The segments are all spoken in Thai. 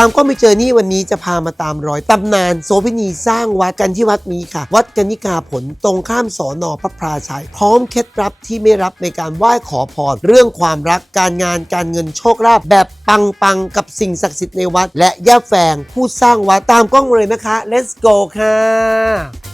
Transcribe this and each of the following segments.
ามก็ไม่เจอนี่วันนี้จะพามาตามรอยตำนานโสพินีสร้างวัดกันที่วัดนี้ค่ะ วัดกนิกาผลตรงข้ามสอนอพระพราชัย พร้อมเคล็ดลับที่ไม่รับในการไหว้ขอพรเรื่องความรักการงานการเงินโชคลาภแบบปังๆ กับสิ่งศักดิ์สิทธิ์ในวัด และย่าแฝงผู้สร้างวัดตามกล้องเลยนะคะ let's go ค่ะ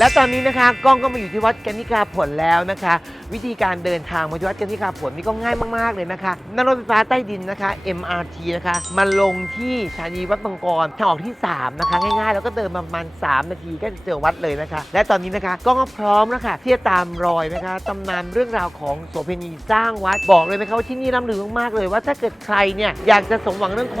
และตอนนี้นะคะกล้องก็มาอยู่ที่วัดกนิกาผลแล้วนะคะ วิธีการเดินทางมาที่วัดกนิกาผลนี่ก็ง่ายมาก ๆ เลยนะคะ นั่งรถไฟฟ้าใต้ดินนะคะ MRT นะคะ มาลงที่สถานีวัดบางกรทางออกที่ 3 นะคะ ง่าย ๆ แล้วก็เดินประมาณ 3 นาทีก็จะเจอวัดเลยนะคะ และตอนนี้นะคะก็พร้อมแล้วค่ะที่จะตามรอยนะคะตำนานเรื่องราวของโสเภณีสร้างวัดบอกเลยนะคะว่าที่นี่ร่ำลือมากๆเลย ว่าถ้าเกิดใครเนี่ยอยากจะสมหวังเรื่องค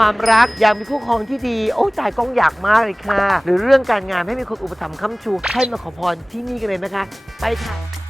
วามรัก อยากมีคู่ครองที่ดีโอ้ตายกล้องอยากมากเลยค่ะ หรือเรื่องการงานให้มีคนอุปถัมภ์ค้ำชูให้มาขอพรที่นี่กันเลยนะคะ ไปค่ะ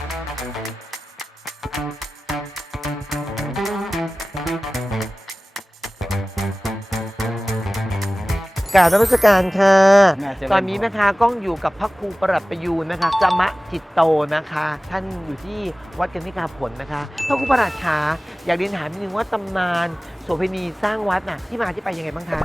กราบนมัสการค่ะ น่าจะตอนนี้นะคะกล้องอยู่กับพระครูประหลัดประยูนนะคะจมะจิตโตนะคะ ท่านอยู่ที่วัดกันนิกาผลนะคะ พระครูประหลัดขาอยากเรียนถามนิดนึงว่าตำนานโสเภณีสร้างวัดน่ะที่มาที่ไปยังไงบ้างคะ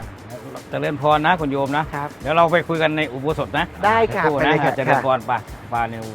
เจริญพรนะคุณโยมนะครับ เดี๋ยวเราไปคุยกันในอุโบสถนะได้ค่ะสักรู่ไปนะเลยค่ะ เจริญพรป่ะปาเนว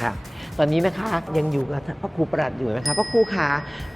ค่ะ ตอนนี้นะคะยังอยู่กับพระครูประหลัดอยู่นะคะพระครูขา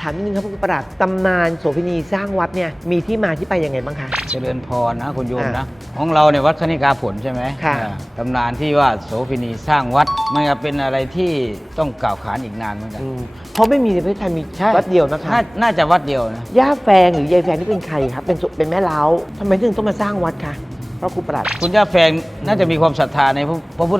ถามนิดนึงครับพระครูประหลัดตำนานโสเภณีสร้างวัดเนี่ยมีที่มาที่ไปยังไงบ้างคะ เจริญพรนะคุณโยมอ่านะ ของเราเนี่ยวัดคณิกาผลใช่ไหมค่ะอ่าตำนานที่ว่าโสภินีสร้างวัดมันก็เป็นอะไรที่ต้องกล่าวขานอีกนานเหมือนกัน อืมเพราะไม่มีในประเทศไทยมีใช่ วัดเดียวนะคะ นาน่าจะวัดเดียวนะ ย่าแฟงหรือยายแฟงนี่เป็นใครครับ เป็นสุเป็นแม่เล้าทำไมถึงต้องมาสร้างวัดคะพระครูประหลัด คุณย่าแฟงน่าจะมีความศรัทธาในพระพระพุท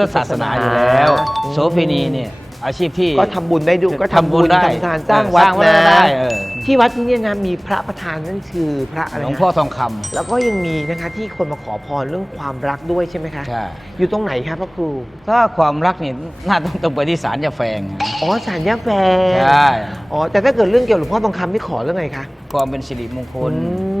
ธศาสนาอยู่แล้ว อืม โสภินีเนี่ย อาชีพที่ ก็ทำบุญได้ดูก็ทำบุญได้ทำทานสร้างวัดสร้างวัดนะได้เออที่วัดที่เนี่ยนะมีพระประธานนั่นคือพระอะไรหลวงนะพ่อทองคำ แล้วก็ยังมีนะคะที่คนมาขอพรเรื่องความรักด้วยใช่ไหมคะใช่ อยู่ตรงไหนครับพระครูถ้าความรักนี่น่าต้องต้องไปที่ศาลย่าแฟงนะ อ๋อสารย่าแฟงใช่ อ๋อแต่ถ้าเกิดเรื่องเกี่ยวกับหลวงพ่อทองคำนี่ขอเรื่องไงคะ ความเป็นสิริมงคล อืม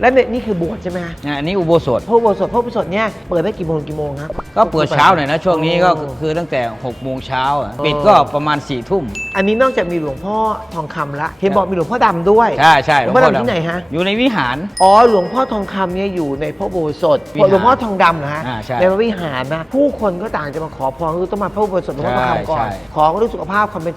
และเนี่ยนี่คือบวชใช่ไหมคะนะอันนี้อุโบสถ พระอุโบสถพระอุโบสถเนี่ยเปิดได้กี่โมงถึงกี่โมงครับ ก็เปิดเช้าหน่อยนะ ช่วงนี้ก็โอ้คือตั้งแต่6โมงเช้าอะโอ้ปิดก็ประมาณ4ี่ทุ่ม อันนี้นอกจากมีหลวงพ่อทองคำละเห็นบอกมีหลวงพ่อดำด้วยใช่ใช่หลวงพ่อดำที่ไหนฮะ อยู่ในวิหาร อ๋อหลวงพ่อทองคำเนี่ยอยู่ในพระอุโบสถวิหารหลวงพ่อทองดำนะฮะอ่าใช่ในพระวิหารนะผู้คนก็ต่างจะมาขอพรคือต้องมาพระอุโบสถหลวงพ่อทองคำก่อนใช่ใช่ขอเรื่องสุขภาพความเป็น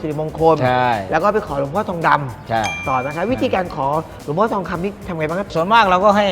สิริมงคลใช่ แล้วก็ไปขอหลวงพ่อทองดำใช่ ต่อนะคะวิธีการขอหลวงพ่อทองคำนี่ทำไงบ้างครับ ส่วนมากเราก็ให้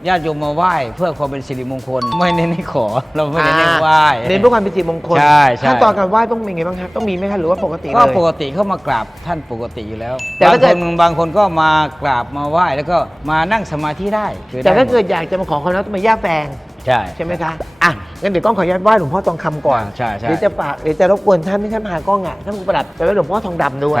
ญาติโยมมาไหว้ เพื่อความเป็นสิริมงคล ไม่เน้นให้ขอ เราไม่ได้เน้นไหว้ เน้นเพื่อความเป็นสิริมงคลใช่ใช่ ขั้นตอนการไหว้ต้องเป็นไงบ้างครับต้องมีไหมครับหรือว่าปกติก็เลยปกติเข้ามากราบท่านปกติอยู่แล้วแต่บางถ้าคเกิดนบางคนก็มากราบมาไหว้ แล้วก็มานั่งสมาธิได้คือแต่ถ้าไหมเกิดอยากจะมาขอความรักต้องมาย่าแฟงใช่ ใช่ไหมคะอะงั้นเดี๋ยวกล้องขออนุญาตไหว้หลวงพ่อทองคำก่อนใช่ใช่ เดี๋ยวจะฝากเดี๋ยวจะรบกวนท่านไม่ท่านมหากล้องอะท่านผู้ประหลัดไปไว้หลวงพ่อทองดำด้วยใ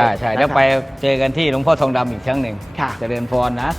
ช่ใช่เดี๋ยวนะครับไปเจอกันที่หลวงพ่อทองดำอีกครั้งหนึ่งค่ะ เจริญพรนะ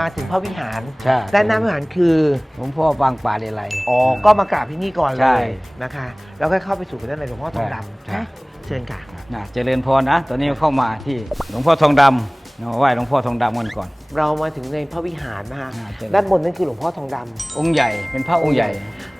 มาถึงพระวิหาร ใช่ด้านหน้าพระวิหารคือหลวงพ่อบางป่าเลไล อ๋อก็มากราบที่นี่ก่อนเลใช่ ยนะคะ แล้วก็เข้าไปสู่ด้านในหลวงพ่อทองดใช่ำนะเชิญค่ะ นะเจริญพรนะ ตอนนี้เข้ามาที่หลวงพ่อทองดำเราไหว้หลวงพ่อทองดำกันก่อน เรามาถึงในพระวิหารนะคะอ่าเชิญ ด้านบนนั่นคือหลวงพ่อทองดำองค์ใหญ่เป็นพระองค์ใหญ่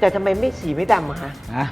แต่ทำไมไม่สีไม่ดำอะคะนะ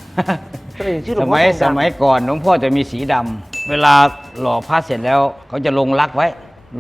ทำไมถึงชื่อหลสวงพ่อมัยทองสดำมัยก่อนหลวงพ่อจะมีสีดำเวลาหล่อพระเสร็จแล้วเขาจะลงรักไว้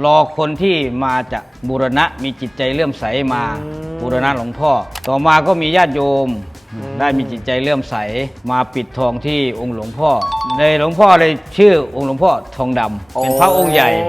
รอคนที่มาจะบูรณะมีจิตใจเลื่อมใสมาบูรณะหลวงพ่อ ต่อมาก็มีญาติโยม ได้มีจิตใจเลื่อมใสมาปิดทองที่องค์หลวงพ่อ ในหลวงพ่อเลยชื่อองค์หลวงพ่อทองดำเป็นพระองค์ใหญ่โ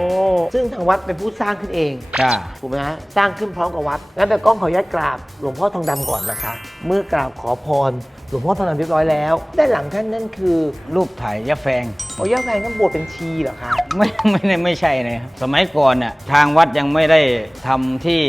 ซึ่งทางวัดเป็นผู้สร้างขึ้นเองจ้าถูกไหมฮะสร้างขึ้นพร้อมกับวัดงั้นเดี๋ยวกล้องขออนุญาตกราบหลวงพ่อทองดำก่อนนะคะ เมื่อกราบขอพร หลวงพ่อทองดำเรียบร้อยแล้ว ด้านหลังท่านนั่นคือรูปถ่ายยะแฟง โอย่าแฟนท่านบวชเป็นชีเหรอคะ ไม่ไม่ได้ไม่ใช่นะครับสมัยก่อนน่ะทางวัดยังไม่ได้ทำที่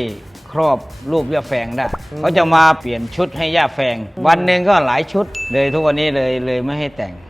ครอบรูปย่าแฟงได้อืม เขาจะมาเปลี่ยนชุดให้ย่าแฟง วันหนึ่งก็หลายชุดเลยทุกวันนี้เลยเลยไม่ให้แต่งอืม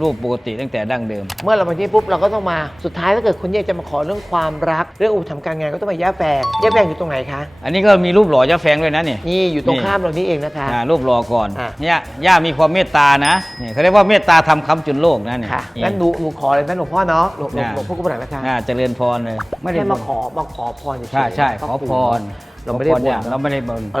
รูปปกติตั้งแต่ดั้งเดิม เมื่อเรามาที่ปุ๊บเราก็ต้องมาสุดท้ายถ้าเกิดคุณอยากจะมาขอเรื่องความรักเรื่องอุปถัมภ์การงานก็ต้องมาย่าแฟงย่าแฟงอยู่ตรงไหนคะอันนี้ก็มีรูปหล่อย่าแฟงด้วยนะนี่นี่อยู่ตรงนี่ข้ามเรานี่เองนะคะ อ่ารูปหล่อก่อนอะ เนี่ยย่ามีความเมตตานะนี่เขาเรียกว่าเมตตาทำคำจุนโลกนะเนี่ยค่ะนี่ งั้นหนูหนูขอเลยนะหลวงพ่อเนาะหลวงหลวงอ่า หลวงพ่อกระบอกนะคะอ่าเจริญพรเลยไม่ได้แค่มาบ่นขอมาขอพรเฉยๆใช่ใช่ขอพรเราไม่ได้ขอพบ่นย่าเราไม่ได้บนแ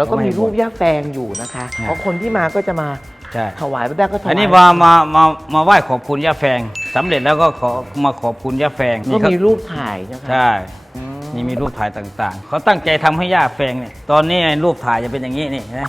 ล้วก็มีรูปย่าแฟงอยู่นะคะอ่าเพราะคนที่มาก็จะมา ใช่ ถวายพระแม่ก็ถวายอันนี้มามามามาไหว้ขอบคุณย่าแฟงสำเร็จแล้วก็ขอมาขอบคุณย่าแฟงก็นี่เขามีรูปถ่ายนะคะใช่อืมนี่มีรูปถ่ายต่างๆ เขาตั้งใจทำให้ย่าแฟงเนี่ยตอนนี้รูปถ่ายจะเป็นอย่างนี้นี่นะ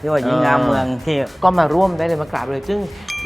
ที่ว่าหญิงงามเมืองที่ก็มาร่วมได้เลยมากราบเลย ซึ่ง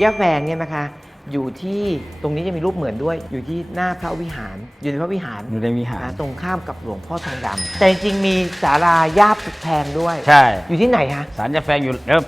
ย่าแฟงเนี่ยนะคะ อยู่ที่ตรงนี้จะมีรูปเหมือนด้วย อยู่ที่หน้าพระวิหาร อยู่ในพระวิหารอยู่ในวิหารนะตรงข้ามกับหลวงพ่อทองดำแต่จริงๆมีศาลาย่าปุกแพงด้วย ใช่ อยู่ที่ไหนคะสารย่าแฟงอยู่เดี๋ยว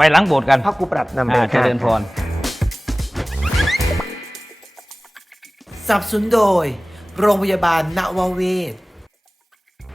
ไปหลังโบสถ์กันพระครูปรับนำไปอ่าเจค่ะริญพร สนับสนุนโดย โรงพยาบาลนวเวศ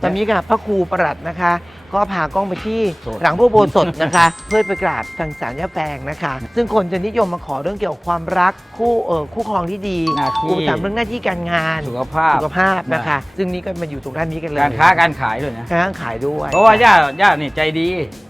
ตอนนี้ค่ะพระครูประหลัดนะคะ ก็พากล้องไปที่โสดหลังพระอุโบสถนะคะ เพื่อไปกราบทางสารยาแปลงนะคะ ซึ่งคนจะนิยมมาขอเรื่องเกี่ยวกับความรักคู่เออคู่ครองที่ดีหน้าที่ อุปถัมภ์เรื่องหน้าที่การงานสุขภาพ สุขภาพนะคะ ซึ่งนี่ก็มาอยู่ตรงด้านนี้กันเลยการค้าการขายด้วยนะ การค้าขายด้วย เพราะว่าย่าย่านี่ใจดี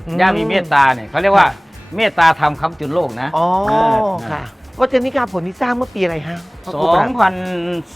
อืม ย่ามีเมตตาเนี่ยเขาเรียกว่าเมตตาทำคำจุนโลกนะอ๋อเออค่ะ วัดเจนิกาผลที่สร้างเมื่อปีอะไรฮะพระสครูอประหลังดพัน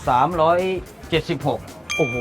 สามร้อยเจ็ดสิบหก โอ้โห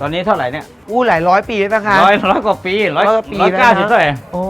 ตอนนี้เท่าไหร่เนี่ยอู้หลายร้อยปีแล้วนะคะ ร้อยร้อยกว่าปีร้อยร้อยกว่าปีร้อยแล้วเก้านะสิบเท่าไหร่โอ้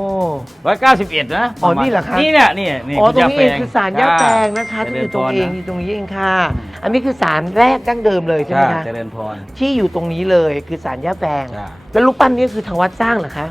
ร้อยเก้าสิบเอ็ดนะอ๋อประมาณนี่เหรอคะ นี่เนี่ยนี่นี่อ๋อตรงนี้เองย่าแฟคือสารย่าแปลงนะคะเจที่ริอญยู่ตรงพรเองนะอยู่ตรงนี้เองค่ะ อันนี้คือสารแรกดั้งเดิมเลยใช่ไหมใช่คะเจริญพรที่อยู่ตรงนี้เลยคือสารย่าแปลงใช่แล้วรูปปั้นนี้คือทางวัดสร้างเหรอคะ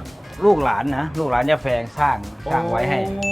ลูกหลานนะลูกหลานย่าแฟงสร้างสร้างไว้ให้ โอ้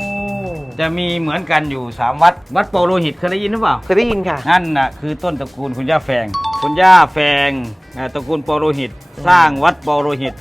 จะมีเหมือนกันอยู่สามวัด วัดโปโลหิตเคยได้ยินหรือเปล่า เคยได้ยินค่ะ นั่นน่ะคือต้นตระกูลคุณย่าแฟง คุณย่าแฟงอ่าตระกูลปโรหิต สร้างวัดปโรหิต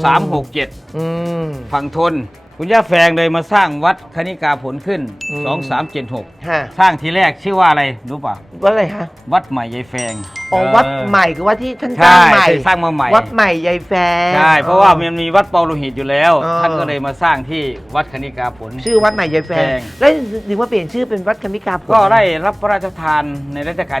2367 อืม ฝั่งทน คุณย่าแฟงเลยมาสร้างวัดคณิกาผลขึ้น อืม 2376 ฮะสร้างทีแรกชื่อว่าอะไรรู้ป่ะ วัดอะไรคะวัดใหม่ยายแฟงอ๋อเออวัดใหม่คือวัดที่ท่านสใช่ร้างใหม่สร้างมาใหม่ วัดใหม่ยายแฟง ใช่เพราะว่ามันมีวัดปโรหิตอยู่แล้วอ๋อท่านก็เลยมาสร้างที่วัดคณิกาผล ชื่อวัดใหม่ยายแฟงแฟง แล้วถึงมาเปลี่ยนชื่อเป็นวัดคณิกาผล ก็ได้รับพระราชทานในรัชกาล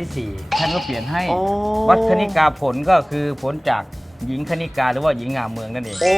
ที่ 4 ท่านก็เปลี่ยนให้ โอ้ วัดคณิกาผลก็คือผลจาก หญิงคณิกาหรือว่าหญิงงามเมืองนั่นเอง โอ้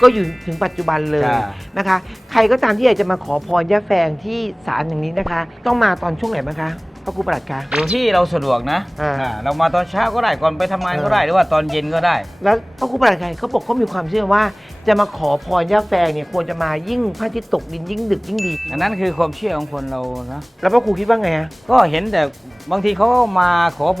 ก็อยู่ถึงปัจจุบันเลยใช่นะคะ ใครก็ตามที่อยากจะมาขอพรย่าแฟงที่ศาลอย่างนี้นะคะ ต้องมาตอนช่วงไหนบ้างคะพระครูประหลัดคะ อยู่ที่เราสะดวกนะอ่าอ่าเรามาตอนเช้าก็ได้ก่อนไปทำงานก็เออได้หรือว่าตอนเย็นก็ได้ แล้วพระครูประหลัดใครเขาบอกเขามีความเชื่อว่าจะมาขอพรย่าแฟงเนี่ยควรจะมายิ่งพระอาทิตย์ตกดินยิ่งดึกยิ่งดี อันนั้นคือความเชื่อของคนเรานะ แล้วพระครูคิดว่าไงฮะ ก็เห็นแต่บางทีเขาก็มาขอพ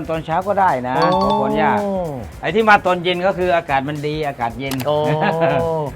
รตอนเช้าก็ได้นะขอพรยากไอ้ที่มาตอนเย็นก็คืออากาศมันดีอากาศเย็นโอ้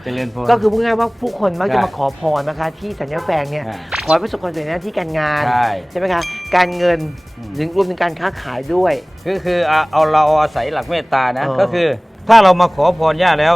เจริญพร ก็คือพูดง่ายๆว่าผู้คนมักจะใช่มาขอพรนะคะ ที่สัญญาแฟงเนี่ยอ่าขอให้ประสบความสำเร็จในหน้าที่การงานใช่ไหมคะ การเงินอืมถึงรวมถึงการค้าขายด้วย คือคือเอาเอาเราอาศัยหลักเมตตานะ เออ ก็คือ ถ้าเรามาขอพรย่าแล้ว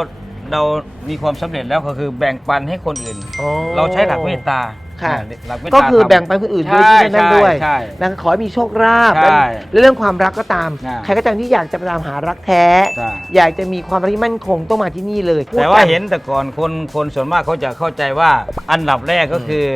เรามีความสำเร็จแล้วก็คือแบ่งปันให้คนอื่นโอ้เราใช้หลักเมตตาค่ะอ่าหลักเมตตาก็คือทำแบ่งไปคนอื่นด้วยใช่ที่นั่นด้วยใช่ นะขอให้มีโชคลาภใช่และเรื่องความรักก็ตามอ่าใครก็ตามที่อยากจะไปตามหารักแท้ ใช่ อยากจะมีความรักที่มั่นคงต้องมาที่นี่เลยแต่ว่าพูดกัเห็นแต่ก่อนคนคนส่วนมากเขาจะเข้าใจว่าอันดับแรกก็คือ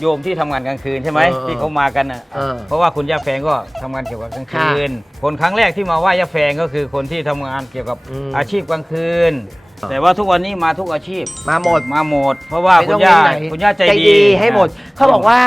โยมที่ทำงานกลางคืนใช่ไหมเออที่เขามากันอะ เออ เพราะว่าคุณย่าแฟงก็ทำงานเกี่ยวกับกลางคืน คนครั้งแรกที่มาไหว้ย่าแฟงก็คือคนที่ทำงานเกี่ยวกับอืมอาชีพกลางคืนอ่า แต่ว่าทุกวันนี้มาทุกอาชีพมาหมด มาหมด เพราะว่าไม่คุต้ณองย่าเว้นไหนคุณย่าใจดีให้หมดเขาบอกว่า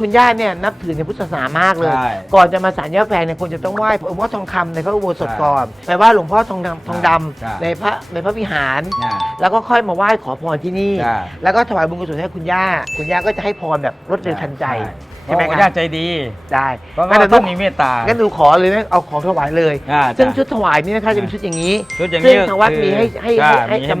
คุณย่าเนี่ยนับถือในพุทธศาสนามากเลย ใช่ก่อนจะมาสารย่าแฟงเนี่ยควรจะต้องไหว้หลวงพ่อทองคำในพระอุโบสถใช่ก่อนไปไหว้หลวงพ่อทองดำทองดำใช่ในพระในพระวิหารอ่าแล้วก็ค่อยมาไหว้ขอพรที่นี่ ใช่แล้วก็ถวายบุญกุศลให้คุณย่า คุณย่าก็จะให้พรแบบรวดเร็วทันใจเพ ใช่ไหมราะคว่ารัย่าบใจดีได้เพราะงั้นว่าเดี๋ยวต้ต้อองงมีเมตตางั้นหนูขอเลยนะเอาของถวายเลย อ่าซึ่งจ้ะ ชุดถวายนี่นะคะจะเป็นชุดอย่างนี้ชุดอย่างซึ่นี้งทางวัดคือมีให้ให้ใช่ให้ให้มีให้จำ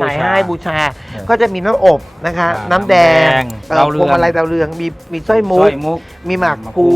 หน่ายบูชาให้บูชาเออก็จะมีน้ำอบนะคะ อ่าน้ำแดงน้ำแดงเอ่อดาวเรืพอง วงมาลัยดาวเรืองมีมีสร้อยสมุร้กอยมุกมีหมากพลู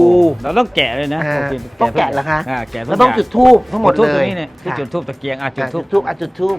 เราต้องแกะเลยนะอ่าปกติต้องแกะเหรอคะอ่าแกะทุกแล้วต้องย่าจุดธูปทั้งหมดจุดธูปเลตรยงนี้เนี่ยที่ค่ะจุดทูบตะเกียงอะจุดอะทูจุบดทูบอะจุดทูบ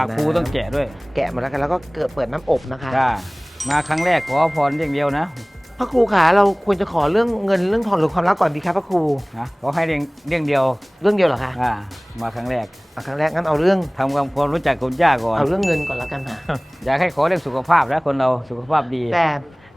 ากพลูต้องแกะด้วยแกะมาแล้วกันแล้วก็เกิดเปิดน้ำอบนะคะ จ้ามาครั้งแรกขอพรอย่างเดียวนะพระครูขาเราควรจะขอเรื่องเงินเรื่องทองหรือความรักก่อนดีครับพระครูนะขอให้เรื่องเรื่องเดียวเรื่องเดียวเหรอคะอ่ามาครั้งแรกเอาครั้งแรกงั้นเอาเรื่องทำความความรู้จักคุณย่าก่อน เอาเรื่องเงินก่อนแล้วกันค่ะอยากให้ขอเรื่องสุขภาพแล้วคนเราสุขภาพดีแต่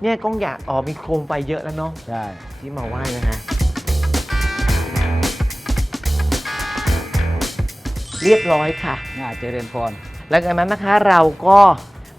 เนี่ยก้องอยากอ๋อมีโครงไปเยอะแล้วเนาะใช่ที่มาไหว้นะคะเรียบร้อยค่ะง่าเจริญพร หลังจากนั้นนะคะเราก็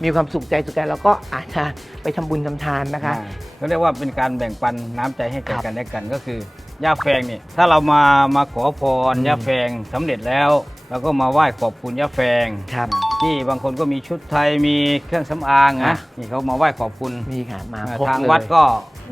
มีความสุขใจสุขใจแล้วก็อาจจะไปทำบุญทำทานนะคะ อ่าเขาเรียกว่าเป็นการแบ่งปันน้ำใจให้แก่ครับกันและกันก็คือย่าแฟงนี่ถ้าเรามามาขอพรอืม ย่าแฟงสำเร็จแล้วเราก็มาไหว้ขอบคุณย่าแฟงครับ ที่บางคนก็มีชุดไทยมีเครื่องสำอางอะ นะนี่เขามาไหว้ขอบคุณมีค่ะมาอ่าครบทางเลยวัดก็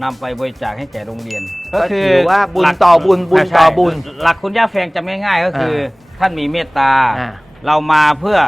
นำไปบริจาคให้แก่โรงเรียนก็ถือว่าบุญต่อบุญบุญาใช่ต่อบุญ หลักคุณย่าแฟงจำง่ายๆก็คืออท่านมีเมตตา อ่า เรามาเพื่อ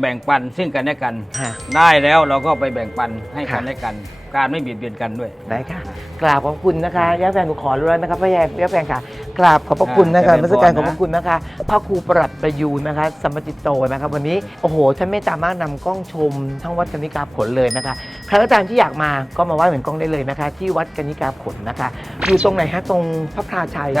แบ่งปันซึ่งกันและกันค่ะได้แล้วเราก็ไปแบ่งปันให้ครักับนและกัน การไม่เบียดเบียนกันด้วยได้ค่ะ กราบขอบคุณนะคะย่าแฟนหนูขอรู้นะครับพระยาย่าแฟนค่ะ กราบขอบพระคุณนะคะอ่ามาสการเจขริอบญพรนะพระคุณนะคะพระครูประหลัดประยูนนะคะสมจิตโตนะครับวันนี้โอ้โหท่านเมตตามากนำกล้องชมทั้งวัดกนิกาผลเลยนะคะใครก็ตามที่อยากมาก็มาไหว้เหมือนกล้องได้เลยนะคะ ที่วัดกนิกาผลนะคะ อยู่ตรงไหนฮะตรงพระพราชัยไ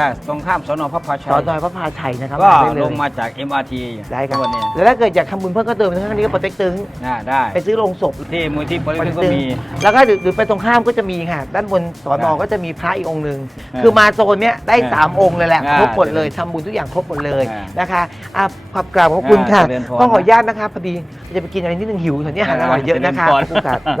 ด้ตรงข้ามสนพระพาชัสอยนอยพระพราชัยนะครับก็มาได้เลยลงมาจาก MRT ได้ครับ วันนี้แล้วถ้าเกิดอยากทำบุญเพิ่มก็เติมทั้งนี้ก็โปรเต็กตึงอ่าได้ไปซื้อโรงศพที่มูลที่บริเวณก็มี แล้วก็หรือหรือไปตรงข้ามก็จะมีค่ะ ด้านบนสอนออ่าก็จะมีพระอีกองค์หนึ่งอ่าคือมาโซนเนี้ยได้อ่า3องค์เลยแหละอ่าครบหมดเลยทำบุญทุกอย่างครบหมดเลยอ่านนะคะอะขอบกราบขอบคุณค่ะอ่าเจริญพรก็ขออนุญาตนะคะพอดีจะไปกินอะไรนิดนึงหิวแถวนี้อาหารอร่อยเยอะนะคะเจริญพร ขอบคุณค่ะน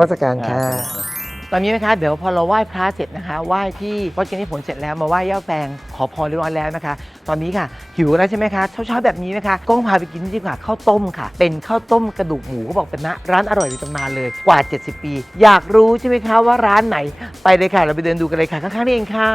มัสการค่ะ อ่า ตอนนี้นะคะเดี๋ยวพอเราไหว้พระเสร็จนะคะไหว้ที่วัดเกณฑผลเสร็จแล้วมาไหว้ย่าแฟงขอพรเรียบร้อยแล้วนะคะ ตอนนี้ค่ะ หิวแล้วใช่ไหมคะเช้าๆแบบนี้นะคะก้องพาไปกินนี่ดีกว่าข้าวต้มค่ะ เป็นข้าวต้มกระดูกหมูเขาบอกเป็นนะร้านอร่อยในตำนานเลยกว่า 70 ปี อยากรู้ใช่ไหมคะว่าร้านไหนไปเลยค่ะ เราไปเดินดูกันเลยค่ะข้างๆนี่เองค่ะ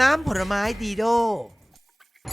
น้ำผลไม้ดีโด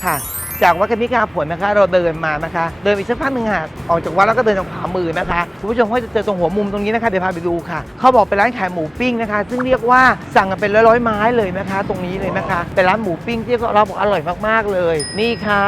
ค่ะ จากวัดกนิกาผลนะคะ เราเดินมานะคะ เดินอีกสักพักหนึ่งค่ะออกจากวัดแล้วก็เดินทางขวามือนะคะคุณผู้ชมก็จะเจอตรงหัวมุมตรงนี้นะคะเดี๋ยวพาไปดูค่ะ เขาบอกเป็นร้านขายหมูปิ้งนะคะ ซึ่งเรียกว่าสั่งกันเป็นร้อยๆไม้เลยนะคะ ตรงนี้เลยนะคะเป็นร้านหมูปิ้งที่เราบอกอร่อยมากๆเลย นี่ค่ะ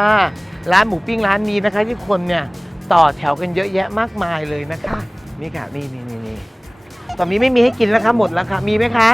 ร้านหมูปิ้งร้านนี้นะคะ ที่คนเนี่ยต่อแถวกันเยอะแยะมากมายเลยนะคะนี่ค่ะนี่นี่นี่ตอนนี้ไม่มีให้กินแล้วครับหมดแล้วครับมีไหมคะ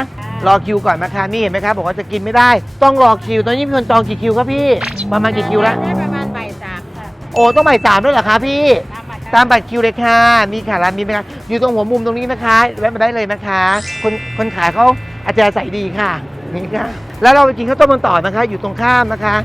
รอคิวก่อนนะคะนี่เห็นไหมคะบอกว่าจะกินไม่ได้ ต้องรอคิว ตอนนี้มีคนจองกี่คิวครับพี่ ประมาณกี่คิวแล้ว ได้ประมาณบ่ายสามค่ะโอ้ต้องบ่ายสามด้วยเหรอคะพี่ ตามมาตามบัตรคิวเลยค่ะนี่ค่ะร้านนี้นะคะอยู่ตรงหัวมุมตรงนี้นะคะ แวะมาได้เลยนะคะ คนคนขายเขาอาจจะใส่ดีค่ะ นี่ค่ะ แล้วเราไปกินข้าวต้มกันต่อนะคะ อยู่ตรงข้ามนะคะ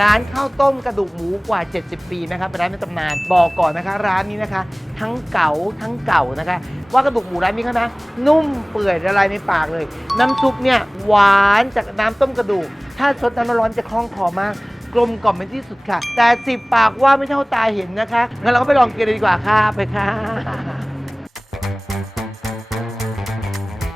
ร้านข้าวต้มกระดูกหมูกว่า 70 ปีนะครับเป็นร้านในตำนานบอกก่อนนะคะ ร้านนี้นะคะ ทั้งเก่าทั้งเก่านะคะ ว่ากระดูกหมูร้านนี้เขานะนุ่มเปื่อยละลายในปากเลย น้ำซุปเนี่ยหวานจากน้ำต้มกระดูก ถ้าซดน้ำร้อนจะคล่องคอมากกลมกล่อมเป็นที่สุดค่ะ แต่สิบปากว่าไม่เท่าตาเห็นนะคะงั้นเราก็ไปลองกินเลยดีกว่าค่ะไปค่ะ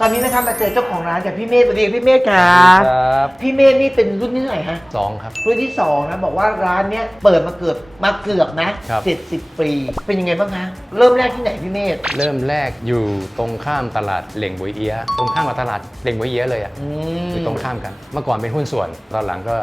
ตอนนี้นะครับมาเจอเจ้าของร้านจากพี่เมธสวัสดีพี่เมธครับครับพี่เมธนี่เป็นรุ่นที่เท่าไหร่ฮะ สองครับ รุ่นที่2นะบอกว่าร้านเนี้ยเปิดมาเกือบมาเกือบนะครับ70ปี เป็นยังไงบ้างคะเริ่มแรกที่ไหนพี่เมธเริ่มแรกอยู่ตรงข้ามตลาดเหล่งบวยเอียะตรงข้ามกับตลาดเหล่งบวยเอียะเลยอะอืมอยู่ตรงข้ามกัน เมื่อก่อนเป็นหุ้นส่วน ตอนหลังก็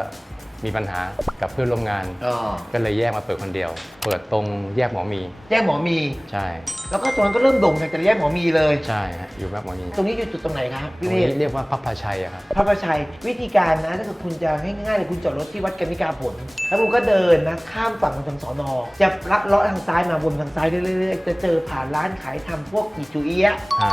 มีปัญหากับเพื่อนร่วมงานอ๋อก็เลยแยกมาเปิดคนเดียว เปิดตรงแยกหมอมี แยกหมอมี ใช่ แล้วก็ตอนนั้นก็เริ่มโด่งดังจากแยกหมอมีเลย ใช่ฮะอยู่แยกหมอมีตรงนี้อยู่จุดตรงไหนครับตรพี่งเมนี้ธเรียกว่าพับพาชัยอะครับ พระประชัยวิธีการนะถ้าเกิดคุณจะให้ง่ายๆเลยคุณจอดรถที่วัดกนิกาผล แล้วคุณก็เดินนะข้ามฝั่งมาทางสอนอจะลัดเลาะทางซ้ายมาวนทางซ้ายเรื่อยๆจะเจอผ่านร้านขายทำพวกกีจูเอียะอ่า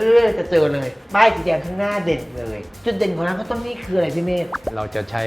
เรื่อยๆจะเจอเลยป้ายสีแดงข้างหน้าเด่นเลย จุดเด่นของร้านข้าวต้มนี่คืออะไรพี่เมธเราจะใช้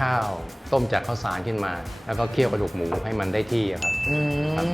ข้าวต้มจากข้าวสารขึ้นมา แล้วก็เคี่ยวกระดูกหมูให้มันได้ที่อะครับ อื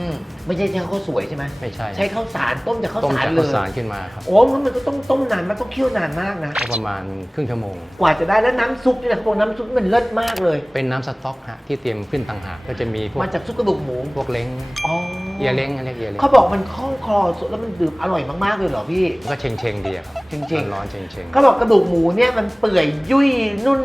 มไม่ใช่ใช้ข้าวสวยใช่ไหมไม่ใช่ใช้ข้าวสารต้มจากข้าวต้มสารจากเลข้าวยสารขึ้นมาครับโอ้งั้นมันก็ต้องต้มนานมันต้องเคี่ยวนานมากนะ ก็ประมาณครึ่งชั่วโมง กว่าจะได้แล้วน้ำซุปนี่นะเขาบอกน้ำซุปมันเลิศมากเลย เป็นน้ำสต๊อกฮะที่เตรียมขึ้นต่างหากก็จะมีพวกมาจากซุปกระดูกหมูพวกเล้งอ๋อเอียเล้งเรียกเอียเล้งเขาบอกมันคล่องคลอสดแล้วมันดื่มอร่อยมากๆเลยเหรอพี่ ก็เชงเชงๆดีอะครับเชงๆ ร้อนๆเชงเชงๆ เขาบอกกระดูกหมูเนี่ยมันเปื่อยยุ่ยนุ่น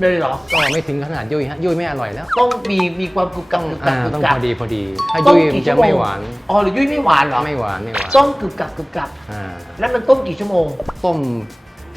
เลยเหรอ ก็ไม่ถึงขนาดยุ่ยฮะยุ่ยไม่อร่อยแล้วต้องมีมีความกรุบกรับกรุบกรับอ่ากรุบต้องกรัพบอดีพอดีถ้าต้มยุ่ยกี่มันชั่จะวโมงไม่หวานอ๋อหรือยุ่ยไม่หวานเหรอไม่หวานไม่หวานต้มกรึบกรับกรึบกรับอ่าแล้วมันต้มกี่ชั่วโมงต้ม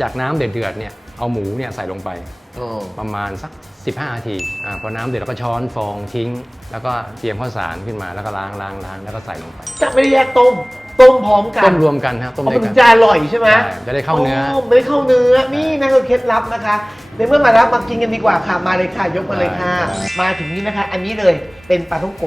จากน้ำเดือดๆเนี่ยเอาหมูเนี่ยใส่ลงไปเออประมาณสัก 15นาทีอ่าพอน้ำเดือดเราก็ช้อนฟองทิ้ง แล้วก็เตรียมข้าวสารขึ้นมาแล้วก็ล้างล้างล้างแล้วก็ใส่ลงไปจะไม่ได้แยกต้ม ต้มพร้อมกันต้มรวมกันครับต้มเอาด้วยเป็กันน จะอร่อยใช่ไหมใช่จะได้เข้าเนื้อ ไม่ได้เข้าเนื้อ นี่นะคือเคล็ดลับนะคะในเมื่อมาแล้วมากินกันดีกว่าค่ะ มาเลยค่ะ ยกมาเลยค่ะได้มาถึงนี้นะคะ อันนี้เลยเป็นปลาท่องโก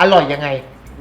อร่อยยังไง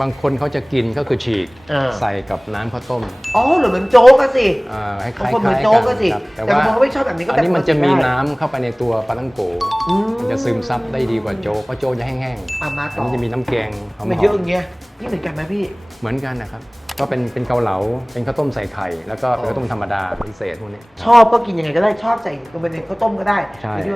บางคนเขาจะกินก็คือฉีกอ่า ใส่กับน้ำข้าวต้มอ๋อเหรือเหมือนโจ๊กอะสิอ่าให้คบางล้ายคนเหมือนๆโจ๊กก็สิ ครับแต่แต่บางว่าคนเขาไม่ชอบแบบนี้ก็อันนี้มันจะมีแบบน้ำเข้าไปในตัวปลาตั้งโกอืมมันจะซึมซับได้ดีกว่าโจ๊กเพราะโจ๊กจะแห้งอะมาๆต่อันอนี้จะมีน้ำแกงหอมไม่เยอะอย่างเงี้ยนี่เหมือนกันไหมพี่ๆเหมือนกันนะครับ ก็เป็นเป็นเกาเหลา เป็นข้าวต้มใส่ไข่ แล้วก็เป็นข้าวต้มธรรมดาพิเศษพวกนี้ ชอบก็กินยังไงก็ได้ชอบใส่ลงไปในข้าวต้มก็ได้ใช่ หรือที่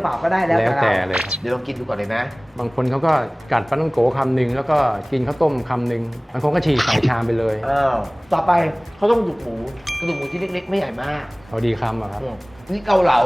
เปล่าก็ได้แล้วแล้วแต่ราเลยครับเดี๋ยวลองกินดูก่อนเลยนะ บางคนเขาก็กัดปลาต้องโกคำหนึ่งแล้วก็กินข้าวต้มคำหนึ่งบางคนก็ฉีกใส่ชามไปเลย อ้าวต่อไปเขาต้องกระดูกหมูกระดูกหมูที่เล็กๆ ไม่ใหญ่มากเอาดีคำอะครับ อืมนี่เกาเหลา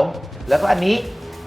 แล้วก็อันนี้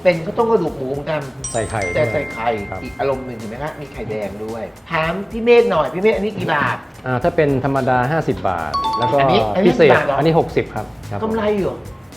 เป็นข้าวต้มกระดูกหมูเหมือนกันใส่ไข่แต่ใส่ไข่ครับ อีกอารมณ์หนึ่งเห็นไหมครับมีไข่แดงด้วย ถามพี่เมฆหน่อยพี่เมฆอันนี้กี่บาท อ่าถ้าเป็นธรรมดา 50 บาท แล้วก็อันนี้อันนี้พิเศษกี่บาทเหรออั อันนี้ 60 ครับครับกำไรอยู่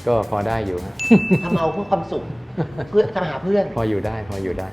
ก็พอได้อยู่ฮะ ทำเอาเพื่อความสุข เพื่อทำหาเพื่อน พออยู่ได้พออยู่ได้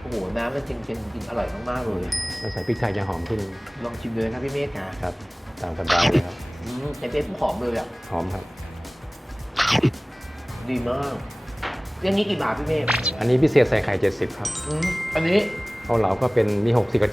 โอ้โห น้ำมันจริงจริงจริงอร่อยมากๆเลย เราใส่พริกไทยจะหอมขึ้นลองชิมเลยนะครับพี่เมฆนะครับ ตามสบายเลยครับ อืมแต่เป็นผู้หอมเลยอะ หอมครับ ดีมาก เรื่องนี้กี่บาทพี่เมฆอันนี้พิเศษใส่ไข่ 70 ครับอืมอันนี้เกาเหลาก็เป็นมี 60 กับ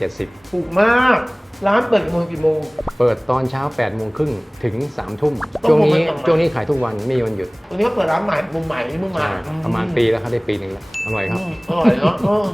ถูกมาก ร้านเปิดกี่โมงกี่โมง 70 เปิดตอนเช้า8โมงครึ่งถึง3ทุ่มต้องช่วงนี้โมงมันช่วงนี้ขายทุกวันไม่มีวันหยุดวันนี้ก็เปิดร้านใหม่มุมใหม่นี่มุมใหม่ใช่ประมาณปีแล้วครับได้ปีหนึ่งแล้วอร่อยครับอืมอร่อยเนาะเออ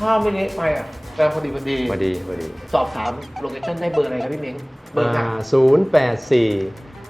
ข้าวไม่เละไปอะ แต่พอดีพอดี พอดีพอดีสอบถามโลเคชั่นได้เบอร์อะไรครับพี่เม้งเบอร์ไหน ศูนย์แปดสี่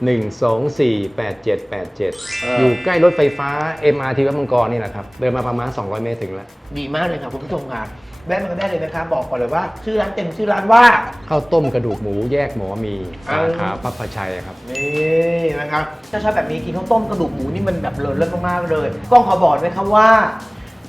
หนึ่งสองสี่แปดเจ็ดแปดเจ็ดเออออยู่ใกล้รถไฟฟ้า MRT วัดมังกรนี่แหละครับ เดินมาประมาณ 200 เมตรถึงแล้ว ดีมากเลยครับคุณผู้ชมครับแวะมากันได้เลยนะครับ บอกก่อนเลยว่า ชื่อร้านเต็มชื่อร้านว่าข้าวต้มกระดูกหมูแยกหมอมีเอสาอขาพับพชัยครับ นี่นะครับถ้าชอบแบบนี้กินข้าวต้มกระดูกหมูนี่มันแบบเลิศเลิศมากๆเลยกล้องขอบอกนะครับว่า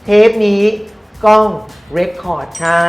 เทปนี้กล้องเรคคอร์ดค่ะ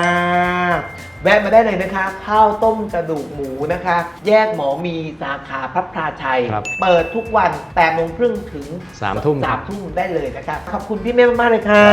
แวะมาได้เลยนะคะ ข้าวต้มกระดูกหมูนะคะ แยกหมอมีสาขาพระพลาชัย ครับเปิดทุกวัน8โมงครึ่งถึงสามทุ่มคสารัมบทุ่มได้เลยนะคะขอบคุณพี่เมฆมากๆเลยค่ะ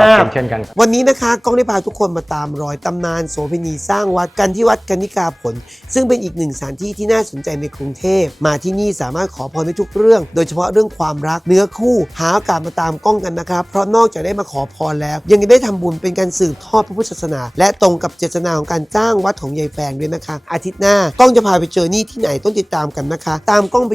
ขอบคุณเช่นกันครับวันนี้นะคะก้องได้พาทุกคนมาตามรอยตำนานโสเภณีสร้างวัดกันที่วัดกนิกาผล ซึ่งเป็นอีกหนึ่งสถานที่ที่น่าสนใจในกรุงเทพ มาที่นี่สามารถขอพรได้ทุกเรื่อง โดยเฉพาะเรื่องความรักเนื้อคู่ หาโอกาสมาตามก้องกันนะครับ เพราะนอกจากได้มาขอพรแล้ว ยังได้ทำบุญเป็นการสืบทอดพระพุทธศาสนา และตรงกับเจตนาของการจ้างวัดของยายแฟงด้วยนะคะ อาทิตย์หน้ากล้องจะพาไปเจอนี่ที่ไหนต้องติดตามกันนะคะ ตามกล้องไป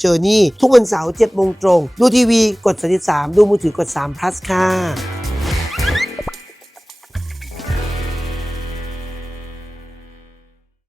เจอนี่ทุกวันเสาร์เจ็ดโมงตรง ดูทีวีกด 33 ดูมือถือกด3 plus ค่ะ